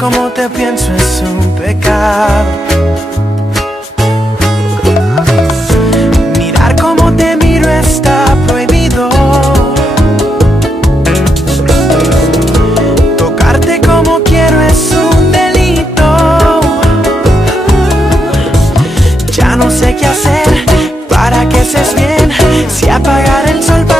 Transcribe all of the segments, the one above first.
como te pienso es un pecado.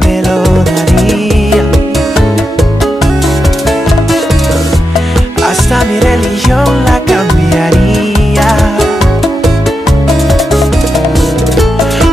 te lo daría. Hasta mi religión la cambiaría.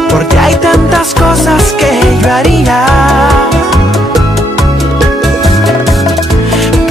Porque hay tantas cosas que yo haría.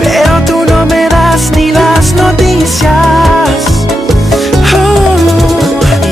Pero tú no me das ni las noticias. Oh,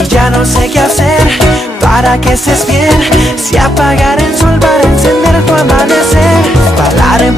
y ya no sé qué hacer para que estés bien. Si apagar el sol para encender tu amanecer. En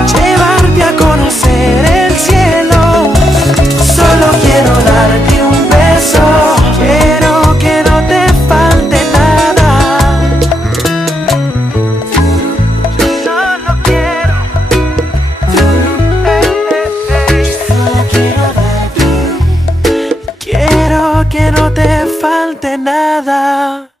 que no te falte nada.